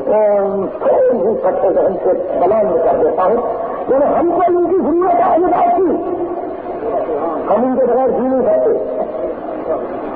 تھوڑی سی سچے ذہن سے بیان میں کر دیتا ہوں۔ لیکن ہم کو ان کی ضرورت ہے، یہ بات کی۔ ہم ان کے بغیر جی نہیں سکتے۔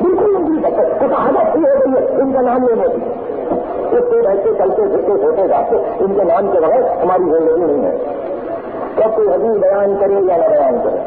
بالکل نہیں جی سکتے کچھ عادت ہی ہوتی ہے، ان کا نام نہیں ہوتی سے رہتے چلتے پھرتے ہوتے جاتے، ان کے نام کے بغیر ہماری زندگی نہیں ہے۔ کب کوئی حدیث بیان کرے یا نہ بیان کرے،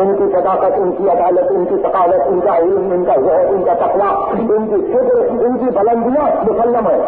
ان کی صداقت، ان کی عدالت، ان کی ثقافت، ان کا علم، ان کا ذہن، ان کا تقوا ان کی فکر، ان کی بلندیاں مسلم ہے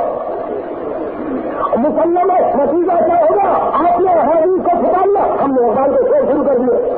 مسلم ہے، نتیجہ کیا ہوگا؟ آپ نے حدیث کو پھٹالنا ہم نے اقبال کو شروع کر دیے۔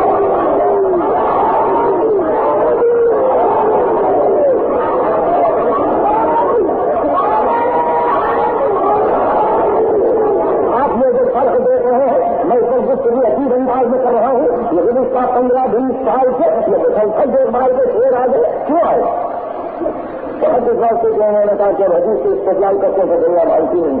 بہت سے کہ انہوں نے کہا کہ حدیث سے استقلال کرتے ہیں دنیا مانتی نہیں۔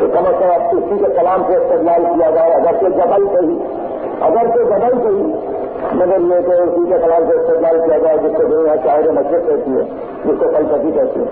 تو کم از کم اب کسی کے کلام سے استقلال کیا جائے اگر کہ جبل صحیح اگر کہ جبل صحیح مگر یہ کہ اسی کے کلام سے استقلال کیا جائے، جس کو دنیا شاعر مسجد کہتی ہے، جس کو فلسفی کہتی ہے،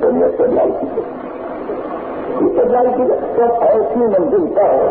تو یہ استقلال کی استقلال کی جب ایسی منزل پر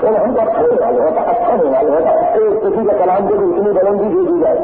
تو ہم کا کھڑے والے ہوتا اچھا نہیں والے ہوتا کسی کے کلام کو بھی اتنی بلندی دے دی جائے۔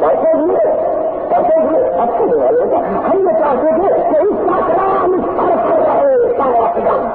ایسے بھی ہے۔ ایسے بھی اچھا نہیں والے ہوتا ہم یہ چاہتے تھے کہ اس کا کلام اس فرق سے رہے۔ سارا کلام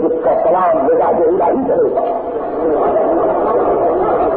جس کا کلام مزاج الہی کرے گا۔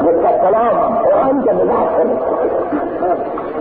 جس کا کلام قرآن کے مزاج کرے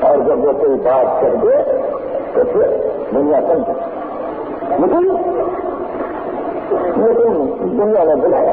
اور جب وہ کوئی بات کر دے، تو پھر دنیا سمجھے لیکن لیکن دنیا نے بلایا۔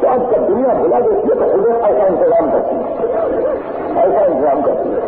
تو اب جب دنیا بلا دیتی ہے تو خود ایسا انتظام کرتی ہے۔ ایسا انتظام کرتی ہے۔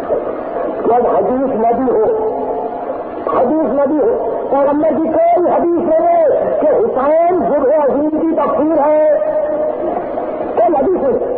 جب حدیث نبی ہو، حدیث نبی ہو، اور اندر کی کوئی حدیث نہیں کہ حسین ضرور عظیم کی تفصیل ہے، کوئی حدیث نہیں۔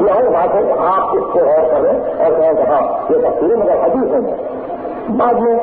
یہ بات ہے آپ اس کو غور کریں اور کہیں کہ ہاں یہ تفصیل مگر حدیث نہیں ہے۔ بعد میں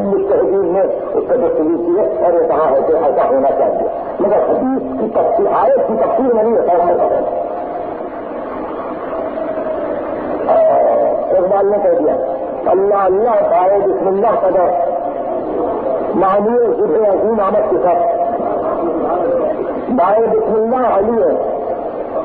مستحدین نے اس کا تفصیل کی ہے، اور یہ کہا ہے کہ ایسا ہونا چاہیے۔ مگر حدیث کی تفصیل آیت کی تفصیل نہیں ہے۔ ہے اقبال نے کہہ دیا۔ اللہ اللہ پائے بسم اللہ قدر معنی ذکر عظیم آمد کے ساتھ۔ بائے بسم اللہ علی ہے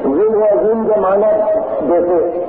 ذل عظیم کے معنی جیسے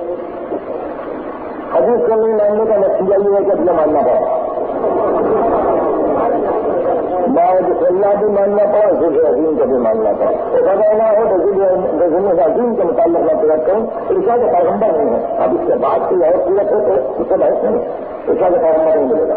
حدیث کو نہیں ماننے کا نتیجہ یہ ہے کہ اپنا ماننا پڑا۔ بائے بسم اللہ بھی ماننا پڑا ذل عظیم کا بھی ماننا پڑا۔ ایسا کہنا ہو تو ذل عظیم کے متعلق میں پورا کروں عرشا کا پیغمبر نہیں ہے۔ اب اس کے بعد کی اور پورت ہو تو اس سے بحث نہیں عرشا کا پیغمبر نہیں ملے گا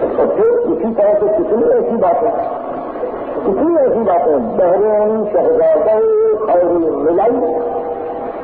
تو پھر اسی طرح سے کتنی ایسی باتیں کتنی ایسی باتیں؟ بحرین شہزادہ خیر ملائی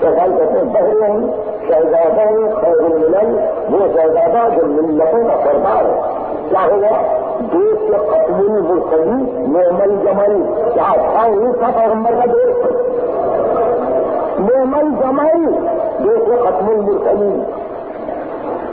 سوال کہتے ہیں بحرین شہزادہ خیر ملائی وہ شہزادہ جو ملتوں کا سردار ہے۔ کیا ہوگا دیش کے قتل مرسلی محمل جمل کیا اچھا اس کا پیغمبر کا دیش؟ محمل جمل دیش کے قتل مرسلی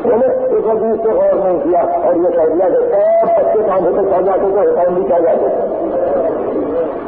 میں نے اس حدیث سے غور نہیں کیا اور یہ کہہ دیا کہ سب بچے کام ہوتے چاہ جاتے تھے حسین بھی چاہ جاتے تھے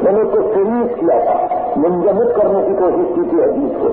میں نے اس کو فریز کیا تھا، منجمد کرنے کی کوشش کی تھی حدیث کو۔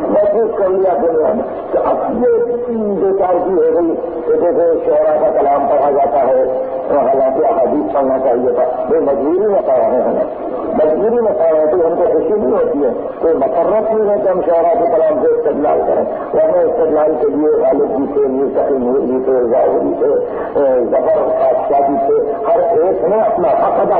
محسوس کر لیا دنیا میں کہ اب یہ دو چار کی ہو گئی کہ جیسے شہرا کا کلام پڑھا جاتا ہے حالانکہ حدیث پڑھنا چاہیے تھا۔ وہ مجبوری میں پڑھ رہے ہیں۔ مجبوری میں پڑھ رہے ہیں تو ہم کو خوشی نہیں ہوتی ہے۔ کوئی مسرت نہیں ہے کہ ہم شہرا کے کلام سے استقلال کریں۔ وہ ہمیں استقلال کے لیے غالب جی سے مستقل نور جی سے ظاہری سے جی ظفر جی شادی سے ہر ایک نے اپنا حق ادا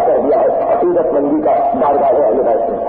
کر دیا ہے۔ عقیدت مندی کا بارگاہ ہے اہل میں۔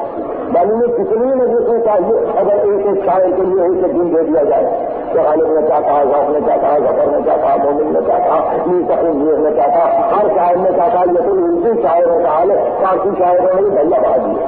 یعنی میں کتنی مجلسیں چاہیے، اگر ایک ایک شاعر کے لیے ایک ایک دن دے دیا جائے۔ غالب نے کیا کہا ذوق نے کیا کہا ظفر نے کیا کہا مومن نے کیا کہا مستقل نور نے کیا کہا ہر شاعر نے کیا کہا یہ تو اردو شاعروں کا حال ہے فارسی شاعروں نے بھیا بہا دیے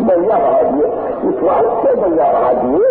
بھیا بہا دیے اس وقت سے بھیا بہا دیے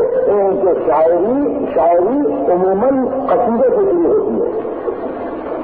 کہ شاعری شاعری عموماً قصیدے کے لیے ہوتی ہے۔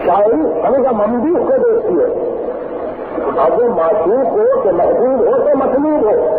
شاعری ہمیشہ ممدوح کو دیکھتی ہے، اب وہ معشوق ہو کہ محبوب ہو تو مطلوب ہو۔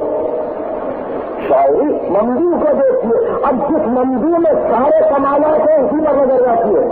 شاعری ممدو کو دیکھیے۔ اب جس مندو میں سارے کمالات ہیں، اسی پر نظر جاتی ہے۔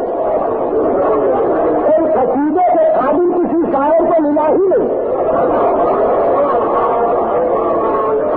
کوئی قصیدے کے قابل کسی شاعر کو ملا ہی نہیں۔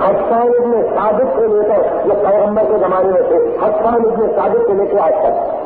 حسان ابن ثابت کو لے کر یہ پیغمبر کے زمانے میں تھے، حسان ابن ثابت کو لے کے آج تک۔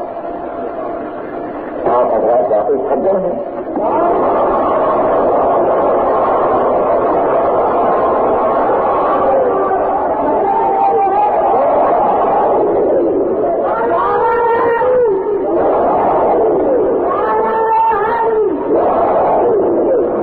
آپ حضرات جاتے سجن ہیں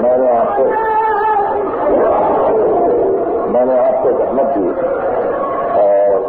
میں نے آپ کو میں نے آپ کو زحمت دی اور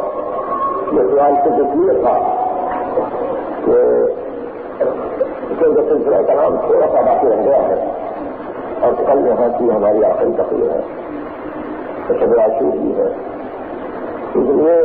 یہ سوال سے جو کیا تھا کام تھوڑا سا باقی رہ گیا ہے اور کل یہاں کی ہماری آخری تقریر ہے شکراچی بھی ہے اس لیے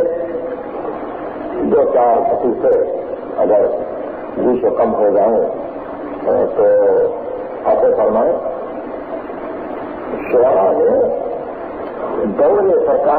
دو چار سے اگر بیس سے کم ہو جائیں تو ایسے فرمائیں شعرا نے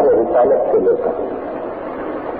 دور رسالت سے لے کر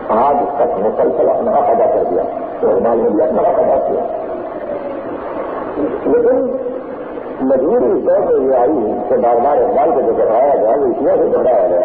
آج تک مسلسل اپنا ادا کر دیا رحمان نے بھی اپنا ادا کیا۔ لیکن مجبوری دور میں یہ آئی کہ بار بار اقبال کو جو بڑھایا گیا، وہ اتنا بھی بڑھایا گیا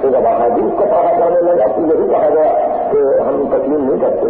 کہ جب احادیث کو پڑھا جانے لگا تو یہی کہا گیا کہ ہم تسلیم نہیں کرتے۔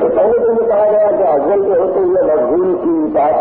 تو پہلے تو یہ کہا گیا کہ افضل کے ہوتے ہوئے مجبوری کی بات،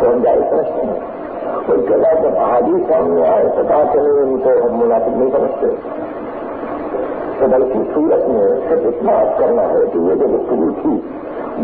تو ہم جاری سمجھتے ہیں۔ اس کے بعد جب احادیث سامنے آئے تو کہا چلے ان کو ہم مناسب نہیں سمجھتے۔ تو بلکہ سورت میں صرف اتنا کرنا ہے کہ یہ جو گفتگو تھی،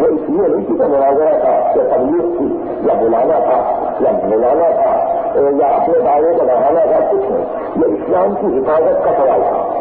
وہ اس لیے نہیں کہ مناظرہ تھا، یا تبلیغ تھی، یا بلانا تھا، یا ملانا تھا، یا اپنے دعوے کو بڑھانا تھا، کچھ نہیں۔ یہ اسلام کی حفاظت کا سوال تھا۔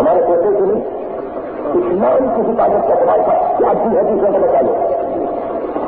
ہمارے سوچے کہ نہیں اسلام کی حفاظت کا سوال تھا۔ کہ آپ کی حدیث میں بتا لو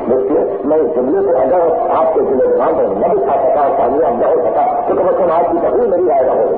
دیکھیے میں اس جملے سے اگر آپ کے ضلع دھیان پر نہ دکھا سکا کامیاب نہ ہو سکا، تو کم از کم آج کی تقریر میری آئے گا ہو۔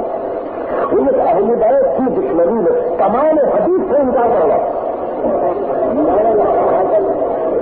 یہ اہل بیت کی دشمنی میں تمام حدیث سے انکار کرنا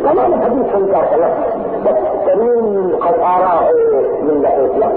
تمام حدیث سے انکار کرنا بدترین خسارہ ہے زندہ اسلام۔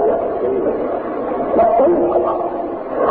بدترین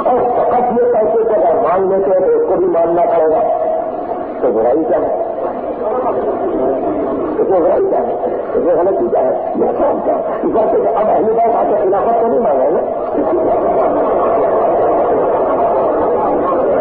اور فقط یہ پیسے کو اگر مان لیتے ہیں تو اس کو بھی ماننا پڑے گا۔ تو برائی کیا ہے؟ اس میں کیا ہے اس میں کیا ہے۔ نقصان کیا اس کہ اب اہلی بات آپ کے خلافت کو نہیں مانا ہے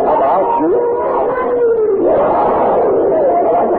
اب آج کی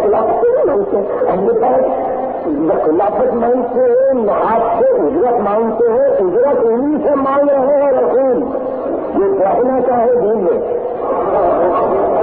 خلافت نہیں مانتے اہلی بات خلافت مانگتے ہیں آپ سے اجرت مانگتے ہیں اجرت انہیں سے مانگ رہے ہیں رسول۔ یہ کہنا چاہے دین میں۔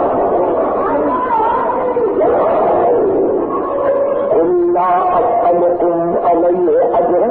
اللہ اصلکم علیہ اجر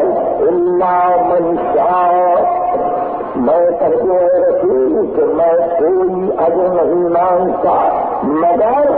اللہ من شاء. میں کہتے ہیں رسول کہ میں کوئی اجر نہیں مانگتا مگر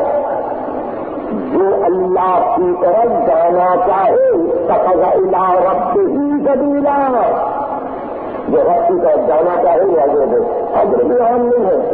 جو اللہ کی طرف جانا چاہے سفر الا رب ہی سبیلا جو رب کی طرف جانا چاہے وہ اجر دے. اجر بھی عام نہیں ہے۔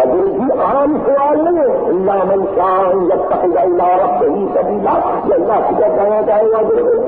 اجر بھی عام سوال نہیں ہے، اللہ من شان جب تک الا رب ہی سبیلا جو اللہ کی طرف جانا چاہے وہ اجر دے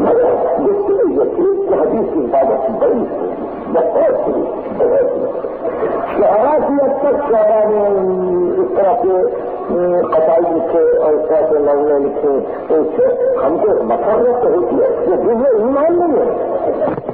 مگر یہ یہ حدیث کی حفاظت بڑی ہے، بہت شہرا کی اب تک شہرا نے اس طرح کے قطائی لکھے اور اس طرح کے نغمے لکھے۔ تو اس سے ہم کو مسرت ہوتی ہے، یہ دوسرے ایمان نہیں ہے۔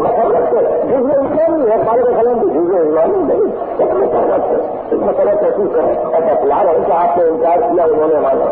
اس مسرت سے نہیں ہے سارے کا قلم بھی دوسرے ایمان نہیں اس مسرت ہے اس میں مسرت ایسی ہے اور بتلا رہے کہ آپ نے انکار کیا انہوں نے مانا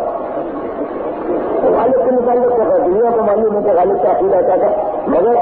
غالب کے متعلق کیا تھا دنیا کو معلوم ہے کہ غالب کا عقیدہ کیا تھا مگر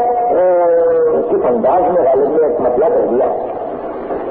کس انداز میں غالب نے ایک مسئلہ کر دیا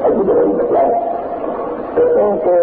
ابھی تو وہی مسئلہ ہے کہتے ہیں کہ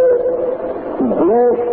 دیش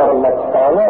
اور مستانہ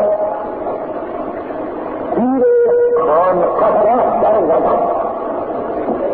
خان کا ڈر لگا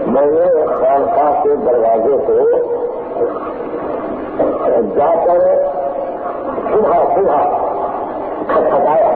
میں نے خانقاہ کے دروازے سے جا کر صبح صبح کھٹکھٹایا۔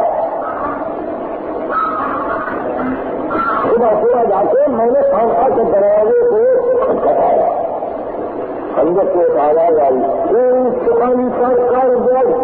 صبح صبح جا کے میں نے خانقاہ کے دروازے کو کھٹکھٹایا۔ اندر سے آواز آئی دکان پر کر دو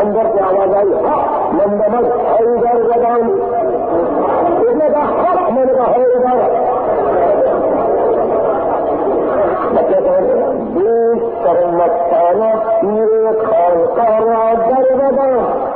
اندر سے آواز آئی ہاں مندمت ہے ادھر زبان۔ اس نے کہا حق میں نے کہا ہے ادھر اچھا، بچے بیس کرمستانہ پیرے خان کا در زبان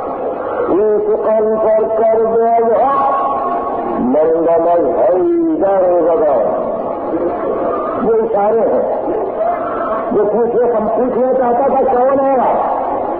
ایک کن پر کر دو مندمت ہے ادھر زبان۔ یہ اشارے ہیں۔ جو پوچھے ہم پوچھنا چاہتا تھا کون ہے؟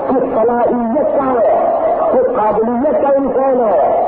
کس صلاحیت کا ہے کس قابلیت کا انسان ہے۔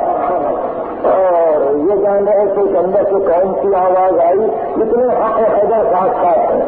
اور یہ جان رہے کہ اندر سے کون سی آواز آئی، اتنے حق حیدر ساتھ ساتھ۔ ہیں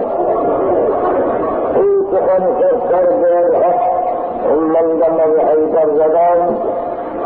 ایک ہم کر کر دیر حق مندم حیدر زبان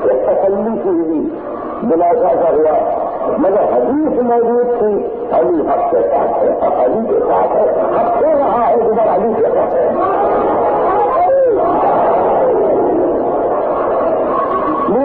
ایک تسلی کی ہوئی بلاشا کا ہوا۔ مگر حدیث موجود تھی، علی حق کے ساتھ ہے علی کے ساتھ ہے، حق ہو رہا ہے ادھر علی کے ساتھ ہے۔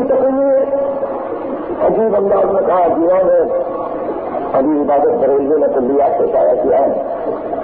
تقریر عجیب انداز میں کہا جنہوں نے ابھی عبادت بریلی نے تو لیا سے شاید کیا ہے۔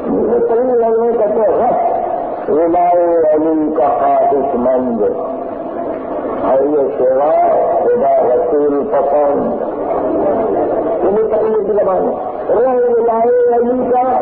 مجھے کئی لگنے کہتے ہیں ہاں۔ رلائے علی کا خاص مند۔ اور یہ سیوا خدا رسول پسند۔ انہیں تقریر کی زبان ہے۔ رلائے علی کا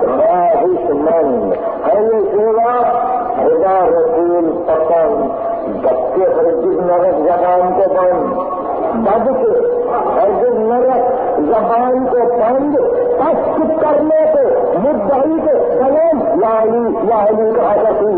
خاص مند۔ ہے یہ سیوا خدا رسول پسند۔ بچے ہر چیز نرک زبان کو بند بد کے اور نرک زبان کو بند کشت کرنے کو مدعی کے کلام لالی لالی کہا کرتی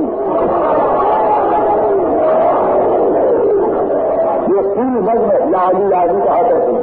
یہ تین مذہب لالی لالی کہا کرتی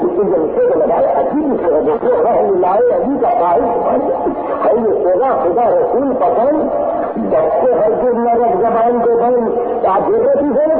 اس کی لگایا عجیب سے لائے ابھی کا باعث خدا رسول، پسند۔ بچے ہر دن نرک زبان کو بند آپ دیکھو چیزیں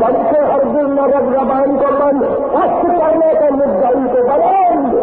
بچے ہر دن نرک زبان کو بند کشت کرنے کے مدعی کو بلند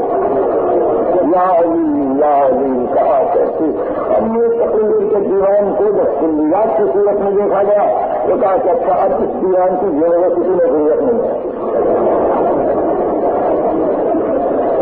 یا علی یا علی، کہا کرتی، ہم نے تقریر کے دیوان کو جب کلیات کی صورت میں دیکھا گیا، تو کہا کہ اچھا اب اس دیوان کی یونیورسٹی میں ضرورت نہیں ہے۔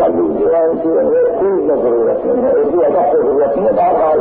ابھی دیوان کی ضرورت نہیں ہے اردو ادب سے ضرورت نہیں ہے، بہرحال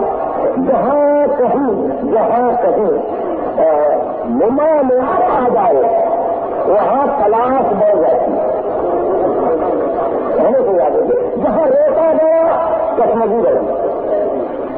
جہاں کہیں جہاں کہیں ممانعت آ جائے، وہاں تلاش بڑھ جاتی ہونے کو یاد ہے جہاں روکا گیا کسمجی رہی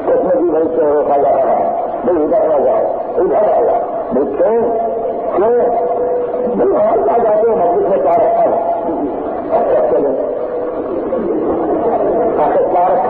کسمجی بھائی سے روکا جا رہا ہے بھائی ادھر آ جاؤ ادھر آ جاؤ بھائی کیوں؟ کیوں؟ بھائی وہاں آ جاتے ہیں مسجد میں کیا رکھا ہے اچھا چلے آخر کیا رکھا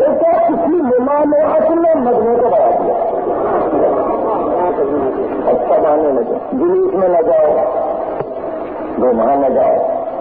کسی ممانعت میں مجمے کو بڑھا دیا۔ اچھا ماننے لگے جلوس میں نہ جاؤ۔ گھما نہ جاؤ۔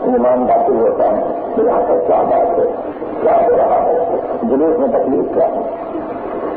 ایمان داخل ہوتا ہے۔ یہاں پر کیا بات ہے؟ کیا ہو رہا ہے؟ جلوس میں تکلیف کیا ہے؟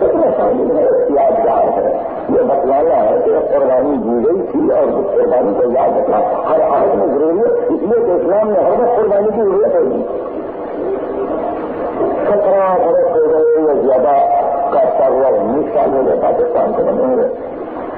اتنے سامنے میں یادگار ہے۔ یہ بتلانا ہے کہ قربانی دی گئی تھی اور قربانی کو یاد رکھنا۔ ہر آج میں ضروری ہے، اس لیے کہ اسلام میں ہر وقت قربانی کی ضرورت ہوگی۔ سترہ کرتا ہوا انیس سال ہو گئے پاکستان کے بنے ہوئے۔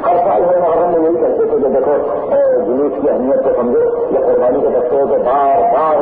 ہر سال ہم محرم میں یہی کرتے تھے کہ دیکھو جلوس کی اہمیت کو سمجھو، یا قربانی کے بچوں کو بار بار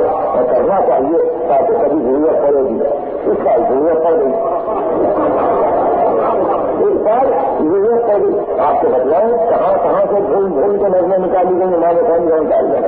کرنا چاہیے تاکہ کبھی ضرورت پڑے گی۔ اس کا ضرورت پڑ گئی۔ اس بار ضرورت پڑ گئی۔ آپ کو بتلائیں کہاں کہاں سے بھول بھول کے نظریں نکالی گئی ہمارے فون میں نکال دیں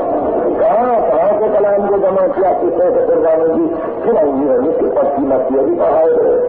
کہاں کہاں سے کلام کو جمع کیا، کس طرح سے قربانی کی سنائی ہے اس کے پاس قیمت بھی پڑھائے گئے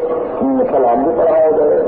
کلام بھی پڑھائے گئے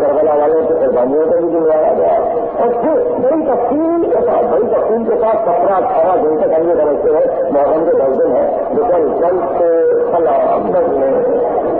کربلا والوں سے قربانیوں کا بھی دلوایا گیا۔ اور پھر بڑی تفصیل کے ساتھ، بڑی تفصیل کے ساتھ سترہ اٹھارہ دن تک ہم یہ سمجھتے ہیں، محرم کے دس دن ہے لیکن جل سے سلام میں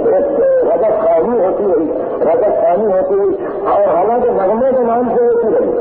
ایک رجت خانی ہوتی رہی۔ رجت خانی ہوتی رہی۔ اور حالانکہ نغمے کے نام سے ہوتی رہی۔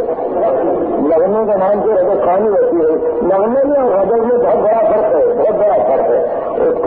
نغمے کے نام سے رجت خانی ہوتی رہی۔ نغمے میں اور رجت میں بہت بڑا فرق ہے، بہت بڑا فرق ہے۔ اس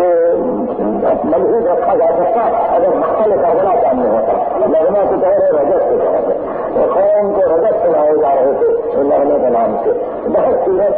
کو ملحوظ رکھا جا سکتا اگر مختلف کربلا سامنے ہوتا لگنا تو کہہ رہے رجت سے کہہ رہے قوم کو رجت سنائے جا رہے تھے لگنے کے نام سے بہت سیرت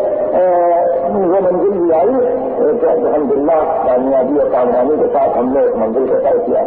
وہ منزل بھی آئی کہ الحمد للہ کامیابی اور کامیابی کے ساتھ ہم نے ایک منزل کو طے کیا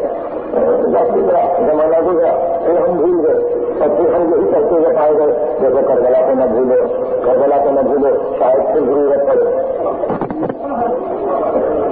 وقت گزرا زمانہ گزرا پھر ہم بھول گئے اور پھر ہم یہی کرتے ہوئے پائے گئے جیسے کربلا کو نہ بھولو کربلا کو نہ بھولو شاید سے ضرورت پڑے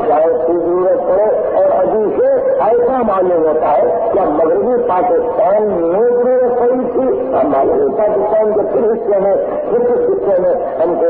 شاید کی ضرورت پڑے اور ابھی سے ایسا معلوم ہوتا ہے کہ مغربی پاکستان میں ضرورت تھی اور مغربی پاکستان کے پھر حصے میں پھر کس حصے میں ہم کو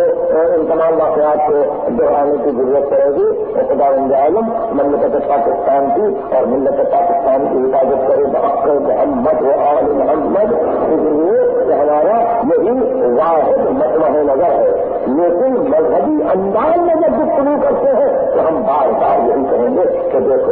ان تمام واقعات کو دہرانے کی ضرورت پڑے گی۔ خدا عالم مملکت پاکستان کی اور ملت پاکستان کی حفاظت کرے بحق محمد و آل محمد۔ اس لیے کہ ہمارا یہی واحد مطلب نظر ہے۔ لیکن مذہبی انداز میں جب گفتگو کرتے ہیں تو ہم بار بار یہی کہیں گے کہ دیکھو،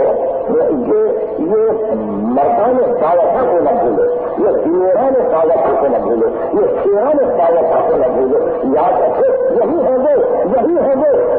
یہ یہ مردان سالتوں کو نہ بھولے، یہ سیران سالتوں کو نہ بھولے، یہ شیران سالتوں کو نہ بھولے، یاد رکھو، یہی ہوں گے یہی ہوں گے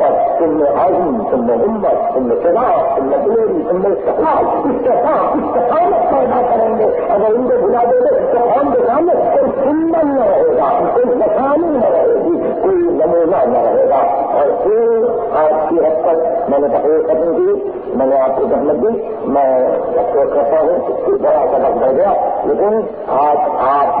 تم نے عظم تم نے ہمت تم نے چناؤ تم نے دلیری تم نے استقال استفاق استقامت پیدا کریں گے اگر ان کو بلا دے گے تو ہم کے سامنے کوئی سمبل نہ رہے گا، کوئی نشانی نہ رہے گی کوئی نمونہ نہ رہے گا۔ اور پھر آج کی حد تک میں نے تقریر ختم کی میں نے آپ کو زحمت دی، میں افسوس کرتا ہوں کہ بڑا سبق بڑھ گیا، لیکن آج آپ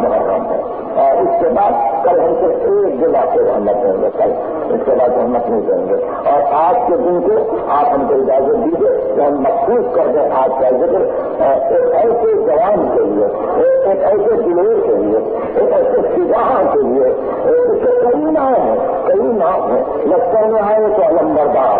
محرم ہے۔ اور اس کے بعد صرف ایک دن آپ کو رحمت دیں گے کل اس کے بعد رحمت نہیں دیں گے۔ اور آج کے دن کو آپ ہم کو اجازت دیجیے کہ ہم محفوظ کر دیں آج کا ذکر ایک ایسے جوان کے لیے، ایک ایسے دلیر کے لیے، ایک ایسے سجاہ کے لیے اس کے کئی نام ہیں کئی نام ہیں۔ لشکر میں آئے تو علمبردار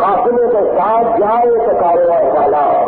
قافلے کے ساتھ جائے تو کاروبار والا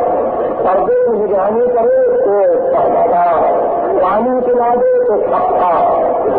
پردے کی نگرانی کرے تو پہلے پانی پلا دے تو سکتا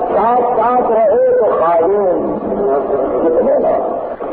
ساتھ ساتھ رہے تو خاجین کتنے نا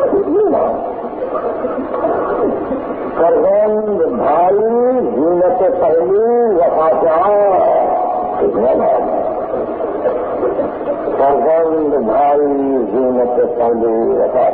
کتنی نا کربند بھائی جینت پہلی وفا کتنے نا کربند بھائی جینت پہلی وفا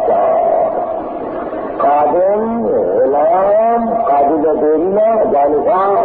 قادم، غلام قابل دیرینا جانسان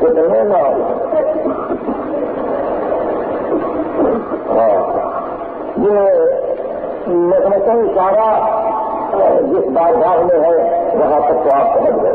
کتنے نام ہاں۔ یہ مطلب اشارہ جس بازار میں ہے، وہاں تک تو آپ پہنچ گئے۔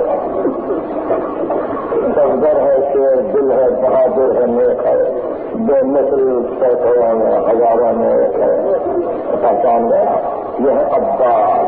سفر ہے شیر دل ہے، بہادر ہے، نیک ہے۔ بے نسل سینکڑوں میں، ہزاروں میں ایک ہے۔ پہچان گیا، یہ ہے ابا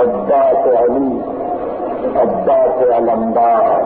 ابا سے علی ابا سے علمدار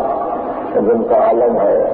جن کا عالم ہے۔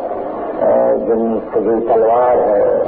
جن کی تلوار ہے،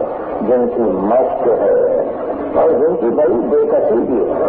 جن کی مشق ہے، اور جن کی بڑی بے کسی بھی ہے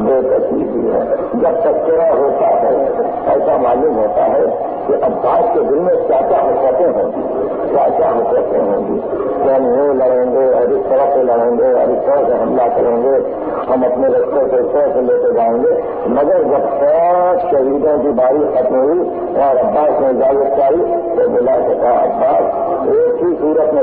بے کسی بھی ہے۔ جب تذکرہ ہوتا ہے، ایسا معلوم ہوتا ہے کہ عباس کے دل میں کیا کیا حرکتیں ہوں گی، کیا کیا حرکتیں ہوں گی۔ کہ ہم یوں لڑیں گے اور اس طرح سے لڑیں گے اور اس طرح سے حملہ کریں گے۔ ہم اپنے رستے کو اس سے لے کے جائیں گے، مگر جب پانچ شہیدوں کی باری ختم ہوئی، اور عباس نے اجازت چاہی، تو بلا کے کہا عباس ایک ہی صورت میں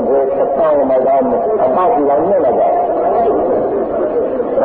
بھیج سکتا ہوں میدان میں۔ عباس لڑنے لگا۔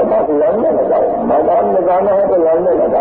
عباس لڑنے لگا۔ میدان میں جانا ہے تو لڑنے لگا۔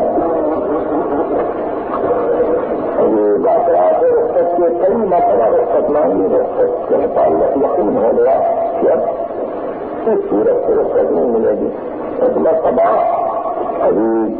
یہ بات آپ رخصت کے کئی مرتبہ رخصت مانگی رخصت کے متعلق یقین ہو گیا کہ اب اس سورت سے رخصت نہیں ملے گی۔ ایک مرتبہ ابھی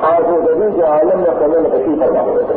آج وہ گدی کے عالم میں سمے میں کسی کرنا ہوگا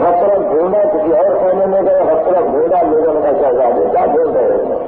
ہر طرف ڈھونڈا کسی اور سونے میں گئے، ہر طرف ڈھونڈا لوگوں کا شہزادے کیا ڈھونڈ رہے ہیں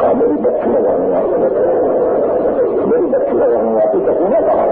کہا، میری بچی لگانی آتی میری بچی لگانی آتی کسی نے کہا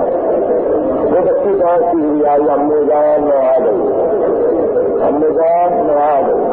وہ بچی کہاں سی ہوئی آئی امی جان میں آ گئی۔ امی جان میں آ گئی۔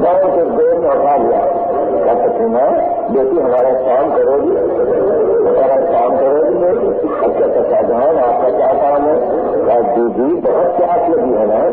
بہت سے دیر میں اٹھا لیا کیا سکتی میں بیٹی ہمارا کام کرو گی۔ ہمارا کام کرو گی۔ بیٹی اچھا, اچھا چچا آپ کا کیا کام ہے؟ دیدی بہت پیاس لگی ہے نا۔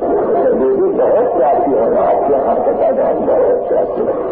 دیدی بہت پیاسی ہے نا۔ آپ کے یہاں چچا جان؟ بہت پیاسی ہے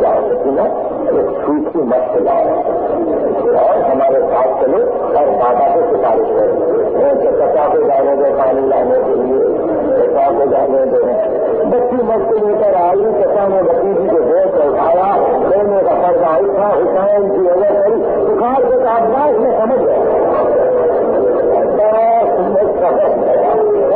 جا سکتی نا ایک سوکھی مت لاؤ۔ اور ہمارے ساتھ چلے اور بابا کو سفارش کرے چچا کو جانے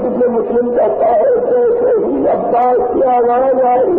ابن مسلم کہتا ہے جیسے ہی عباس کی آواز آئی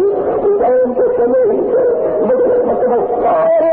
ان کے سمے ہی سے مطلب سارے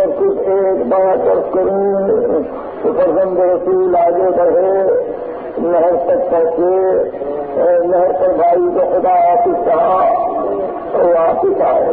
مگر صرف ایک بات کروں کہ فرزند رسول آگے بڑھے، نہر تک پہنچے نہر پر بھائی کو خدا واپس کہا واپس آئے۔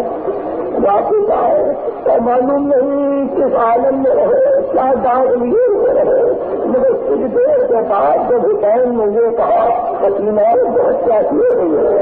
واپس آئے۔ تو معلوم نہیں کس عالم میں رہے، کیا داغ لیے ہوئے رہے، مگر کچھ دیر کے بعد جب حسین نے یہ کہا سکینار بہت کیا کیے ہوئے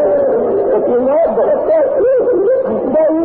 سکینار بہت کیا کیے ہوئے